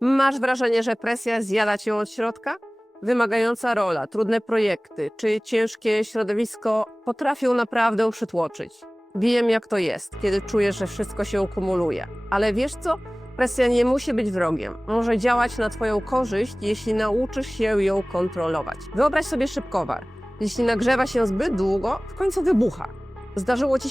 Masz wrażenie, że presja zjada cię od środka? Wymagająca rola, trudne projekty czy ciężkie środowisko potrafią naprawdę przytłoczyć. Wiem, jak to jest, kiedy czujesz, że wszystko się kumuluje. Ale wiesz co? Presja nie musi być wrogiem. Może działać na Twoją korzyść, jeśli nauczysz się ją kontrolować. Wyobraź sobie szybkowar. Jeśli nagrzewa się zbyt długo, w końcu wybucha. Zdarzyło Ci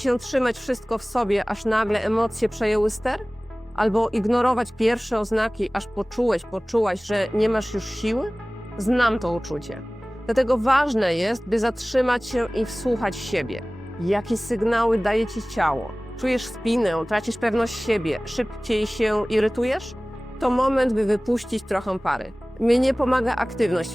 się trzymać wszystko w sobie, aż nagle emocje przejęły ster? Albo ignorować pierwsze oznaki, aż poczułeś, poczułaś, że nie masz już siły? Znam to uczucie. Dlatego ważne jest, by zatrzymać się i wsłuchać siebie. Jakie sygnały daje ci ciało? Czujesz spinę, tracisz pewność siebie, szybciej się irytujesz? To moment, by wypuścić trochę pary. Mnie nie pomaga aktywność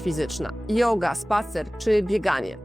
fizyczna, yoga, spacer czy bieganie.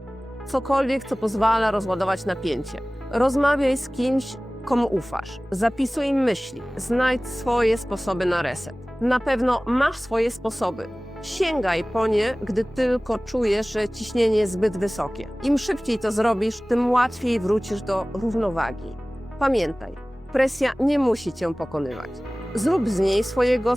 Cokolwiek, co pozwala rozładować napięcie. Rozmawiaj z kimś, komu ufasz. Zapisuj myśli, znajdź swoje sposoby na reset. Na pewno masz swoje sposoby. Sięgaj po nie, gdy tylko czujesz, że ciśnienie jest zbyt wysokie. Im szybciej to zrobisz, tym łatwiej wrócisz do równowagi. Pamiętaj, presja nie musi cię pokonywać. Zrób z niej swojego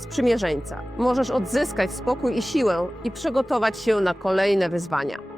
sprzymierzeńca. Możesz odzyskać spokój i siłę i przygotować się na kolejne wyzwania.